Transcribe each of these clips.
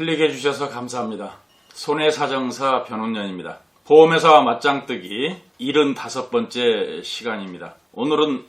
클릭해 주셔서 감사합니다. 손해사정사 변호년입니다. 보험회사와 맞짱뜨기 75번째 시간입니다. 오늘은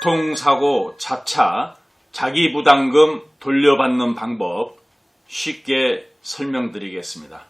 교통사고 자차 자기부담금 돌려받는 방법 쉽게 설명드리겠습니다.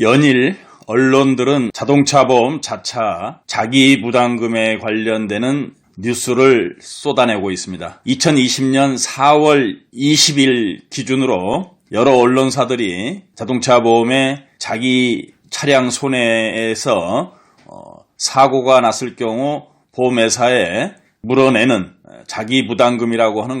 연일 언론들은 자동차 보험 자차 자기 부담금에 관련되는 뉴스를 쏟아내고 있습니다. 2020년 4월 20일 기준으로 여러 언론사들이 자동차 보험에 자기 차량 손해에서 어, 사고가 났을 경우 보험회사에 물어내는 자기 부담금이라고 하는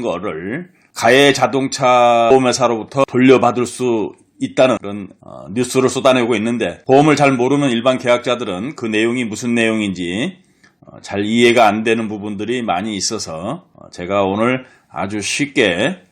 거를 가해 자동차 보험회사로부터 돌려받을 수 있다는 그런 어, 뉴스를 쏟아내고 있는데 보험을 잘 모르는 일반 계약자들은 그 내용이 무슨 내용인지 어, 잘 이해가 안 되는 부분들이 많이 있어서 어, 제가 오늘 아주 쉽게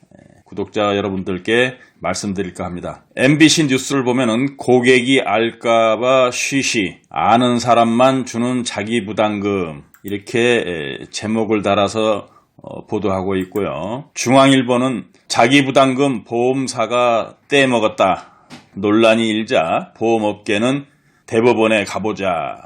구독자 여러분들께 말씀드릴까 합니다. MBC 뉴스를 보면은 고객이 알까봐 쉬쉬 아는 사람만 주는 자기 부담금 이렇게 제목을 달아서 어, 보도하고 있고요. 중앙일보는 자기 부담금 보험사가 떼먹었다. 논란이 일자 보험업계는 대법원에 가보자.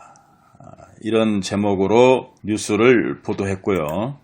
이런 제목으로 뉴스를 보도했고요.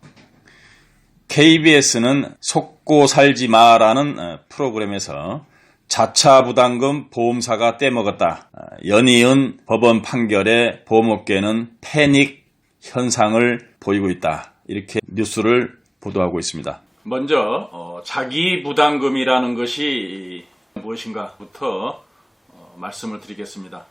KBS는 속 고 살지 마라는 어, 프로그램에서 자차 부담금 보험사가 떼먹었다. 어, 연이은 법원 판결에 보험업계는 패닉 현상을 보이고 있다. 이렇게 뉴스를 보도하고 있습니다. 먼저 어, 자기 부담금이라는 것이 무엇인가부터 어, 말씀을 드리겠습니다.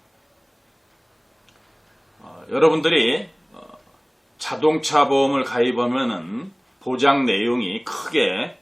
어, 여러분들이 어, 자동차 보험을 가입하면은 보장 내용이 크게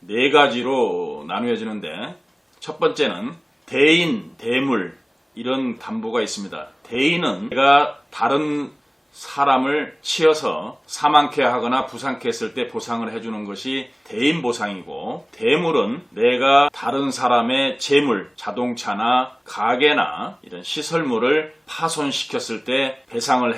네 가지로 나누어지는데 첫 번째는 대인, 대물 이런 담보가 있습니다. 대인은 내가 다른 사람을 치어서 사망케 하거나 부상케 했을 때 보상을 해주는 것이 대인 보상이고 대물은 내가 다른 사람의 재물, 자동차나 가게나 이런 시설물을 파손시켰을 때 배상을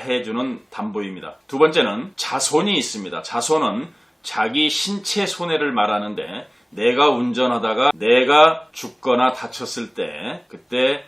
해주는 담보입니다. 두 번째는 자손이 있습니다. 자손은 자기 신체 손해를 말하는데 내가 운전하다가 내가 죽거나 다쳤을 때 그때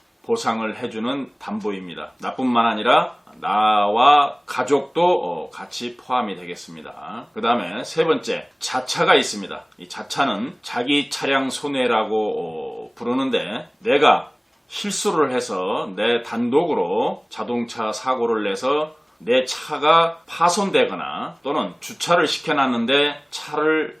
보상을 해주는 담보입니다. 나뿐만 아니라 나와 가족도 어, 같이 포함이 되겠습니다. 그 다음에 세 번째, 자차가 있습니다. 이 자차는 자기 차량 손해라고 어, 부르는데 내가 실수를 해서 내 단독으로 자동차 사고를 내서 내 차가 파손되거나 또는 주차를 시켜놨는데 차를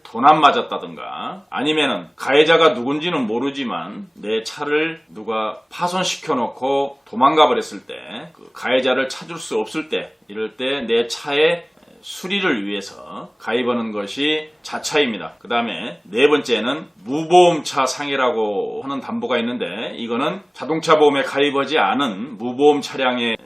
도난 맞았다든가 아니면은 가해자가 누군지는 모르지만 내 차를 누가 파손시켜 놓고 도망가 버렸을 때 그 가해자를 찾을 수 없을 때 이럴 때 내 차에 수리를 위해서 가입하는 것이 자차입니다. 그 다음에 네 번째는 무보험차 상해라고 하는 담보가 있는데 이거는 자동차 보험에 가입하지 않은 무보험 차량에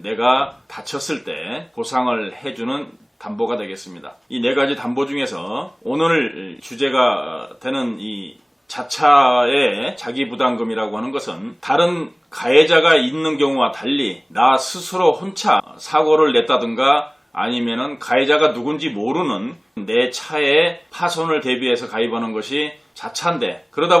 내가 다쳤을 때 보상을 해주는 담보가 되겠습니다. 이 네 가지 담보 중에서 오늘 주제가 되는 이 자차의 자기 부담금이라고 하는 것은 다른 가해자가 있는 경우와 달리 나 스스로 혼자 사고를 냈다든가 아니면은 가해자가 누군지 모르는 내 차에 파손을 대비해서 가입하는 것이 자차인데 그러다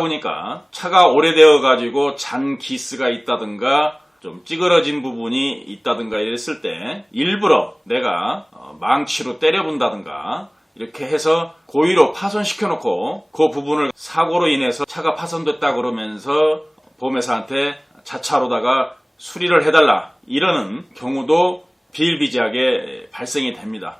보니까 차가 오래되어 가지고 잔 기스가 있다든가 좀 찌그러진 부분이 있다든가 이랬을 때 일부러 내가 어, 망치로 때려본다든가 이렇게 해서 고의로 파손시켜 놓고 그 부분을 사고로 인해서 차가 파손됐다 그러면서 보험회사한테 자차로다가 수리를 해달라 이러는 경우도 비일비재하게 발생이 됩니다.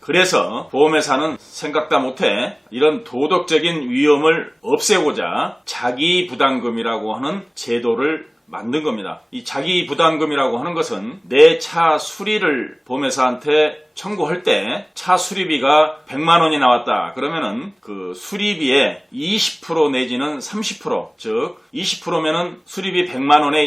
그래서 보험회사는 생각다 못해 이런 도덕적인 위험을 없애고자 자기 부담금이라고 하는 제도를 만든 겁니다. 이 자기 부담금이라고 하는 것은 내 차 수리를 보험회사한테 청구할 때 차 수리비가 100만 원이 나왔다. 그러면은 그 수리비의 20% 내지는 30%, 즉 20%면은 수리비 100만 원에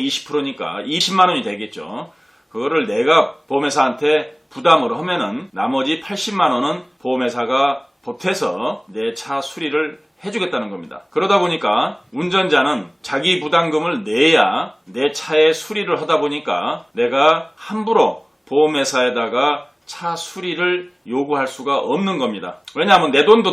20%니까 20만 원이 되겠죠. 그거를 내가 보험회사한테 부담을 하면은 나머지 80만 원은 보험회사가 보태서 내 차 수리를 해주겠다는 겁니다. 그러다 보니까 운전자는 자기 부담금을 내야 내 차의 수리를 하다 보니까 내가 함부로 보험회사에다가 차 수리를 요구할 수가 없는 겁니다. 왜냐하면 내 돈도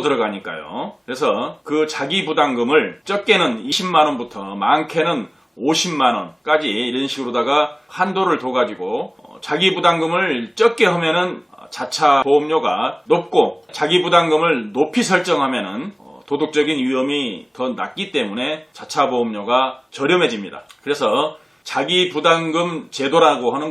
들어가니까요. 그래서 그 자기 부담금을 적게는 20만 원부터 많게는 50만 원까지 이런 식으로다가 한도를 둬가지고 어, 자기 부담금을 적게 하면은 자차 보험료가 높고 자기 부담금을 높이 설정하면은 어, 도덕적인 위험이 더 낮기 때문에 자차 보험료가 저렴해집니다. 그래서 자기 부담금 제도라고 하는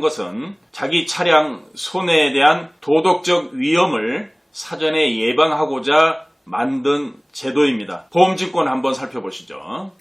것은 자기 차량 손해에 대한 도덕적 위험을 사전에 예방하고자 만든 제도입니다. 보험증권 한번 살펴보시죠.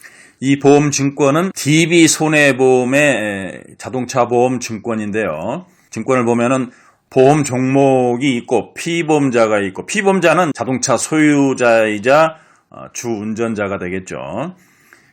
이 보험증권은 DB 손해보험의 자동차 보험 증권인데요. 증권을 보면은 보험 종목이 있고 피보험자가 있고 피보험자는 자동차 소유자이자 어, 주 운전자가 되겠죠.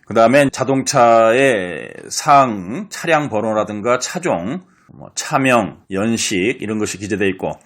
그 다음에 자동차의 상, 차량 번호라든가 차종, 뭐 차명, 연식 이런 것이 기재되어 있고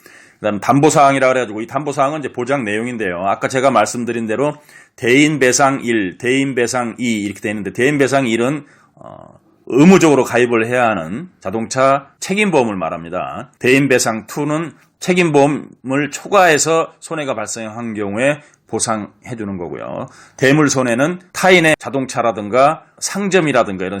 그다음 담보 사항이라 그래가지고 이 담보 사항은 이제 보장 내용인데요. 아까 제가 말씀드린 대로 대인 배상 1, 대인 배상 2 이렇게 되어 있는데 대인 배상 1은 어, 의무적으로 가입을 해야 하는 자동차 책임보험을 말합니다. 대인 배상 2는 책임보험을 초과해서 손해가 발생한 경우에 보상해 주는 거고요. 대물 손해는 타인의 자동차라든가 상점이라든가 이런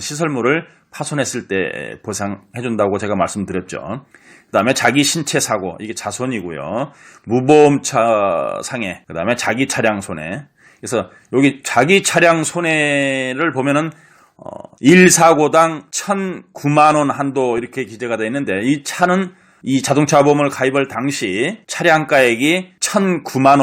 시설물을 파손했을 때 보상해 준다고 제가 말씀드렸죠. 그다음에 자기 신체 사고 이게 자손이고요. 무보험차 상해 그다음에 자기 차량 손해. 그래서 여기 자기 차량 손해를 보면은 어, 1사고당 1,009만 원 한도 이렇게 기재가 되어 있는데 이 차는 이 자동차 보험을 가입할 당시 차량가액이 1,009만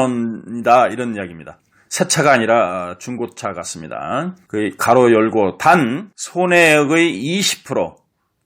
원이다 이런 이야기입니다. 새 차가 아니라 중고차 같습니다. 그 가로 열고 단 손해액의 20%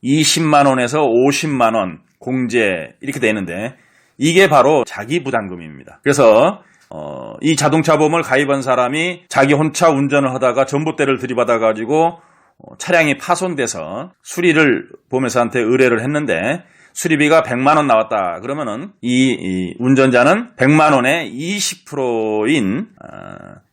20만 원에서 50만 원 공제 이렇게 되는데 이게 바로 자기 부담금입니다. 그래서 어, 이 자동차 보험을 가입한 사람이 자기 혼자 운전을 하다가 전봇대를 들이받아 가지고 어, 차량이 파손돼서 수리를 보험회사한테 의뢰를 했는데 수리비가 100만 원 나왔다. 그러면은 이, 이 운전자는 100만 원의 20%인 어,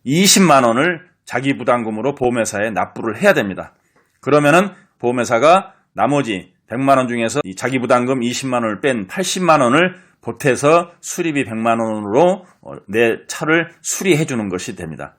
20만 원을 자기 부담금으로 보험회사에 납부를 해야 됩니다. 그러면은 보험회사가 나머지 100만 원 중에서 이 자기 부담금 20만 원을 뺀 80만 원을 보태서 수리비 100만 원으로 어, 내 차를 수리해 주는 것이 됩니다.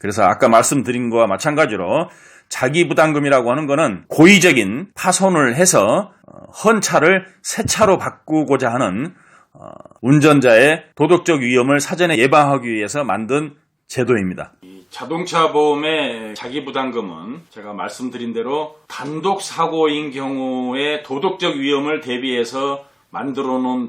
그래서 아까 말씀드린 거와 마찬가지로 자기 부담금이라고 하는 거는 고의적인 파손을 해서 어, 헌 차를 새 차로 바꾸고자 하는 어, 운전자의 도덕적 위험을 사전에 예방하기 위해서 만든 제도입니다. 이 자동차 보험의 자기 부담금은 제가 말씀드린 대로 단독 사고인 경우에 도덕적 위험을 대비해서 만들어 놓은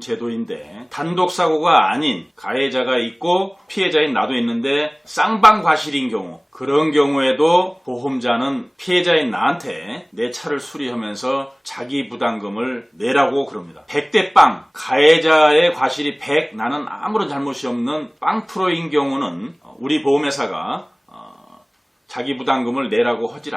제도인데 단독 사고가 아닌 가해자가 있고 피해자인 나도 있는데 쌍방 과실인 경우 그런 경우에도 보험자는 피해자인 나한테 내 차를 수리하면서 자기 부담금을 내라고 그럽니다. 100대 빵 가해자의 과실이 100 나는 아무런 잘못이 없는 빵 프로인 경우는 우리 보험회사가 어, 자기 부담금을 내라고 하질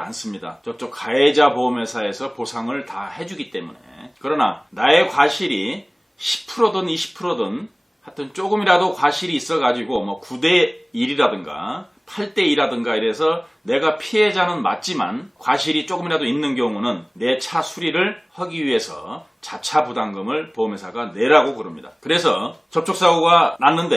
않습니다. 저쪽 가해자 보험회사에서 보상을 다 해주기 때문에. 그러나 나의 과실이 10%든 20%든 하여튼 조금이라도 과실이 있어가지고 뭐 9대 1이라든가 8대 2라든가 이래서 내가 피해자는 맞지만 과실이 조금이라도 있는 경우는 내 차 수리를 하기 위해서 자차 부담금을 보험회사가 내라고 그럽니다. 그래서 접촉사고가 났는데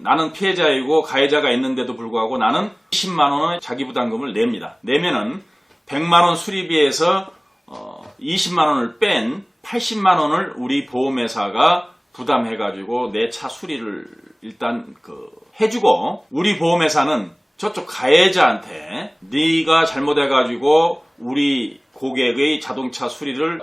나는 피해자이고 가해자가 있는데도 불구하고 나는 10만 원의 자기 부담금을 냅니다. 내면은 100만 원 수리비에서 어, 20만 원을 뺀 80만 원을 우리 보험회사가 부담해가지고 내 차 수리를 일단 그 해주고 우리 보험회사는 저쪽 가해자한테 네가 잘못해가지고 우리 고객의 자동차 수리를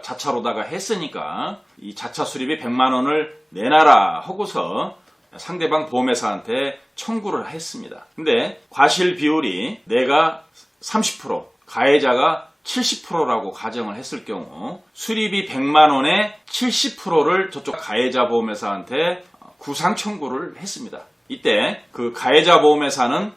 자차로다가 했으니까 이 자차 수리비 100만 원을 내놔라 하고서 상대방 보험회사한테 청구를 했습니다. 근데 과실 비율이 내가 30% 가해자가 70%라고 가정을 했을 경우 수리비 100만 원의 70%를 저쪽 가해자 보험회사한테 구상 청구를 했습니다. 이때 그 가해자 보험회사는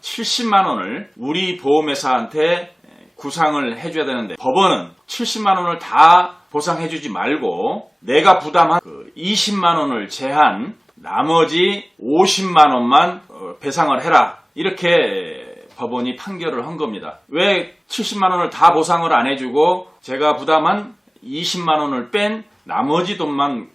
70만 원을 우리 보험회사한테 구상을 해줘야 되는데 법원은 70만 원을 다 보상해주지 말고 내가 부담한 그 20만 원을 제한 나머지 50만 원만 어, 배상을 해라 이렇게 법원이 판결을 한 겁니다. 왜 70만 원을 다 보상을 안 해주고 제가 부담한 20만 원을 뺀 나머지 돈만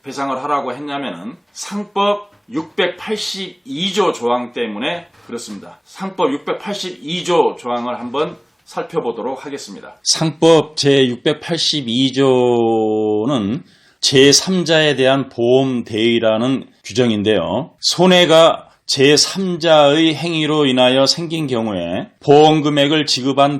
배상을 하라고 했냐면은 상법 682조 조항 때문에 그렇습니다. 상법 682조 조항을 한번 살펴보도록 하겠습니다. 상법 제682조는 제3자에 대한 보험 대의라는 규정인데요. 손해가 제3자의 행위로 인하여 생긴 경우에 보험 금액을 지급한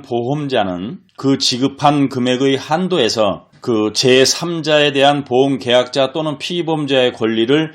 보험자는 그 지급한 금액의 한도에서 그 제3자에 대한 보험 계약자 또는 피보험자의 권리를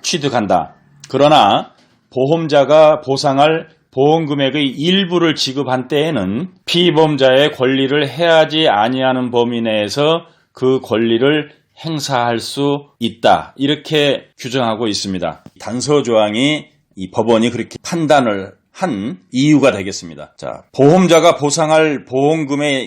취득한다. 그러나 보험자가 보상할 보험 금액의 일부를 지급한 때에는 피보험자의 권리를 해하지 아니하는 범위 내에서 그 권리를 행사할 수 있다. 이렇게 규정하고 있습니다. 단서 조항이 이 법원이 그렇게 판단을 한 이유가 되겠습니다. 자, 보험자가 보상할 보험금의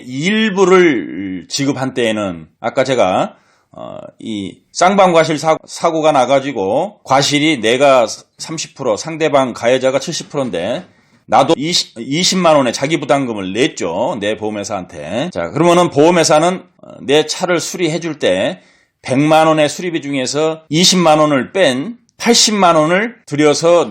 일부를 지급한 때에는 아까 제가 어, 이 쌍방과실 사고, 가 나가지고 과실이 내가 30% 상대방 가해자가 70%인데 나도 20, 20만 원의 자기 부담금을 냈죠 내 보험회사한테 자 그러면은 보험회사는 어, 내 차를 수리해 줄 때 100만 원의 수리비 중에서 20만 원을 뺀 80만 원을 들여서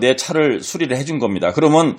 내 차를 수리를 해준 겁니다 그러면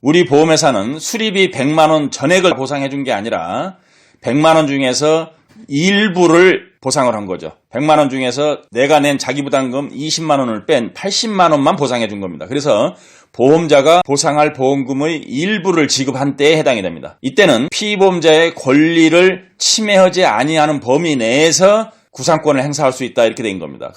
우리 보험회사는 수리비 100만 원 전액을 보상해 준 게 아니라 100만 원 중에서 일부를 보상을 한 거죠. 100만 원 중에서 내가 낸 자기 부담금 20만 원을 뺀 80만 원만 보상해 준 겁니다. 그래서 보험자가 보상할 보험금의 일부를 지급한 때에 해당이 됩니다. 이때는 피보험자의 권리를 침해하지 아니하는 범위 내에서 구상권을 행사할 수 있다 이렇게 된 겁니다.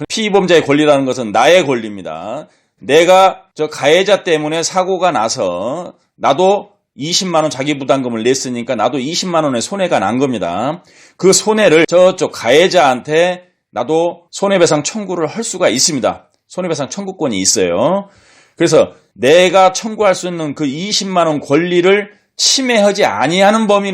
피보험자의 권리라는 것은 나의 권리입니다. 내가 저 가해자 때문에 사고가 나서 나도 20만 원 자기 부담금을 냈으니까 나도 20만 원의 손해가 난 겁니다. 그 손해를 저쪽 가해자한테 나도 손해배상 청구를 할 수가 있습니다. 손해배상 청구권이 있어요. 그래서 내가 청구할 수 있는 그 20만 원 권리를 침해하지 아니하는 범위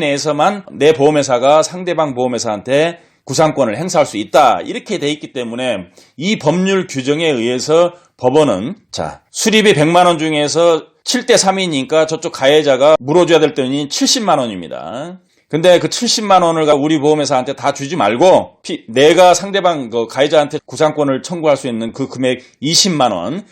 내에서만 내 보험회사가 상대방 보험회사한테 구상권을 행사할 수 있다. 이렇게 돼 있기 때문에 이 법률 규정에 의해서 법원은 자, 수리비 100만 원 중에서 7대 3이니까 저쪽 가해자가 물어줘야 될 돈이 70만 원입니다. 근데 그 70만 원을 우리 보험회사한테 다 주지 말고 피, 내가 상대방 그 가해자한테 구상권을 청구할 수 있는 그 금액 20만 원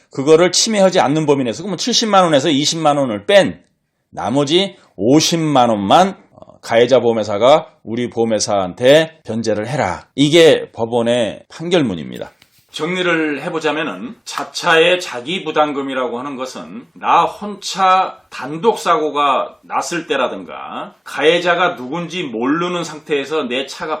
그거를 침해하지 않는 범위 내에서 그러면 70만 원에서 20만 원을 뺀 나머지 50만 원만 어, 가해자 보험회사가 우리 보험회사한테 변제를 해라. 이게 법원의 판결문입니다. 정리를 해보자면은 자차의 자기 부담금이라고 하는 것은 나 혼자 단독 사고가 났을 때라든가 가해자가 누군지 모르는 상태에서 내 차가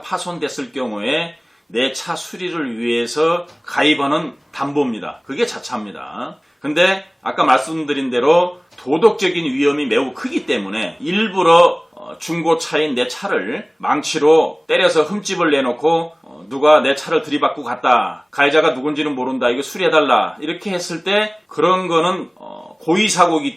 파손됐을 경우에 내 차 수리를 위해서 가입하는 담보입니다. 그게 자차입니다. 근데 아까 말씀드린 대로 도덕적인 위험이 매우 크기 때문에 일부러 어, 중고차인 내 차를 망치로 때려서 흠집을 내놓고 어, 누가 내 차를 들이받고 갔다. 가해자가 누군지는 모른다. 이거 수리해달라. 이렇게 했을 때 그런 거는 어, 고의사고이기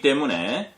때문에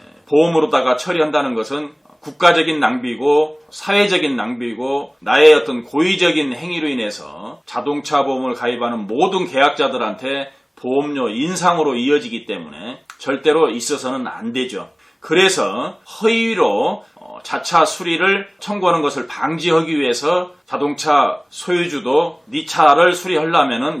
보험으로다가 처리한다는 것은 국가적인 낭비고 사회적인 낭비고 나의 어떤 고의적인 행위로 인해서 자동차 보험을 가입하는 모든 계약자들한테 보험료 인상으로 이어지기 때문에 절대로 있어서는 안 되죠. 그래서 허위로 어, 자차 수리를 청구하는 것을 방지하기 위해서 자동차 소유주도 네 차를 수리하려면은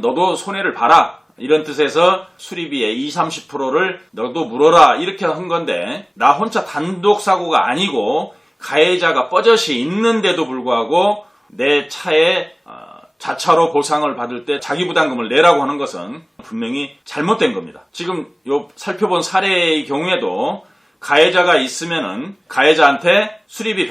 너도 손해를 봐라. 이런 뜻에서 수리비의 20, 30%를 너도 물어라 이렇게 한 건데 나 혼자 단독 사고가 아니고 가해자가 뻐젓이 있는데도 불구하고 내 차에 어, 자차로 보상을 받을 때 자기 부담금을 내라고 하는 것은 분명히 잘못된 겁니다. 지금 요 살펴본 사례의 경우에도 가해자가 있으면은 가해자한테 수리비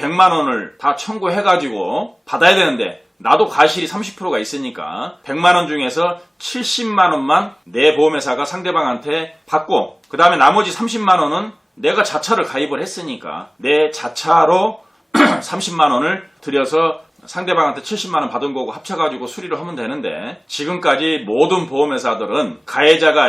100만 원을 다 청구해 가지고 받아야 되는데 나도 과실이 30%가 있으니까 100만 원 중에서 70만 원만 내 보험회사가 상대방한테 받고 그 다음에 나머지 30만 원은 내가 자차를 가입을 했으니까 내 자차로 30만 원을 들여서 상대방한테 70만 원 받은 거고 합쳐가지고 수리를 하면 되는데 지금까지 모든 보험회사들은 가해자가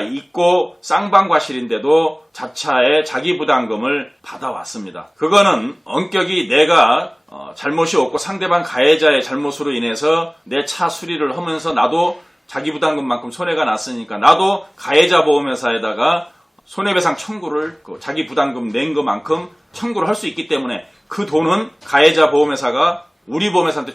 있고 쌍방과실인데도 자차에 자기 부담금을 받아왔습니다. 그거는 엄격히 내가 어, 잘못이 없고 상대방 가해자의 잘못으로 인해서 내 차 수리를 하면서 나도 자기 부담금만큼 손해가 났으니까 나도 가해자 보험회사에다가 손해배상 청구를 그 자기 부담금 낸 것만큼 청구를 할 수 있기 때문에 그 돈은 가해자 보험회사가 우리 보험회사한테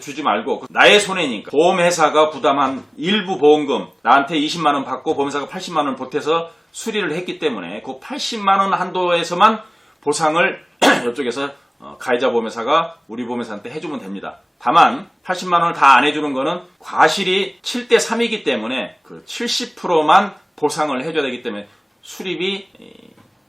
주지 말고 그 나의 손해니까 보험회사가 부담한 일부 보험금 나한테 20만 원 받고 보험회사가 80만 원 보태서 수리를 했기 때문에 그 80만 원 한도에서만 보상을 이쪽에서 어, 가해자 보험회사가 우리 보험회사한테 해주면 됩니다. 다만 80만 원을 다 안 해주는 거는 과실이 7대 3이기 때문에 그 70%만 보상을 해줘야 되기 때문에 수리비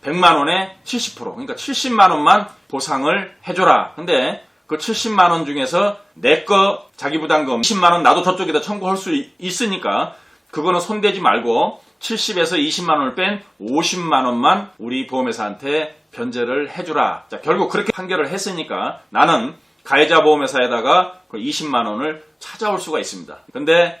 100만 원에 70% 그러니까 70만 원만 보상을 해줘라. 근데 그 70만 원 중에서 내 거 자기 부담금 20만 원 나도 저쪽에다 청구할 수 있- 있으니까 그거는 손대지 말고 70에서 20만 원을 뺀 50만 원만 우리 보험회사한테 변제를 해주라. 자, 결국 그렇게 판결을 했으니까 나는 가해자 보험회사에다가 그 20만 원을 찾아올 수가 있습니다. 근데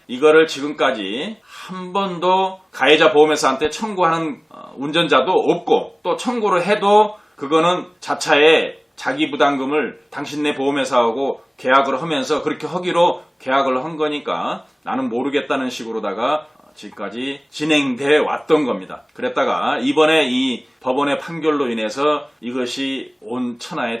이거를 지금까지 한 번도 가해자 보험회사한테 청구하는 어, 운전자도 없고 또 청구를 해도 그거는 자차에 자기 부담금을 당신네 보험회사하고 계약을 하면서 그렇게 하기로 계약을 한 거니까 나는 모르겠다는 식으로다가 지금까지 진행돼 왔던 겁니다. 그랬다가 이번에 이 법원의 판결로 인해서 이것이 온 천하에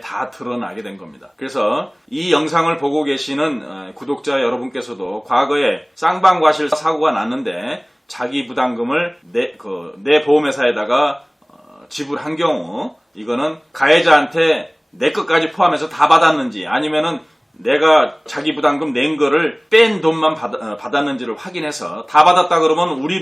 다 드러나게 된 겁니다. 그래서 이 영상을 보고 계시는 어, 구독자 여러분께서도 과거에 쌍방과실 사고가 났는데 자기 부담금을 내, 그, 내 보험회사에다가 어, 지불한 경우 이거는 가해자한테 내 것까지 포함해서 다 받았는지 아니면은 내가 자기 부담금 낸 거를 뺀 돈만 받, 어, 받았는지를 확인해서 다 받았다 그러면 우리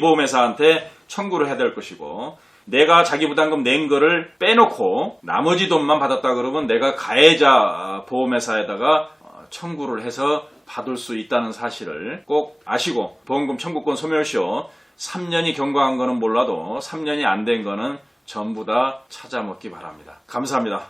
보험회사한테 청구를 해야 될 것이고 내가 자기 부담금 낸 거를 빼놓고 나머지 돈만 받았다 그러면 내가 가해자 어, 보험회사에다가 어, 청구를 해서 받을 수 있다는 사실을 꼭 아시고 보험금 청구권 소멸시효 3년이 경과한 거는 몰라도 3년이 안 된 거는 전부 다 찾아먹기 바랍니다. 감사합니다.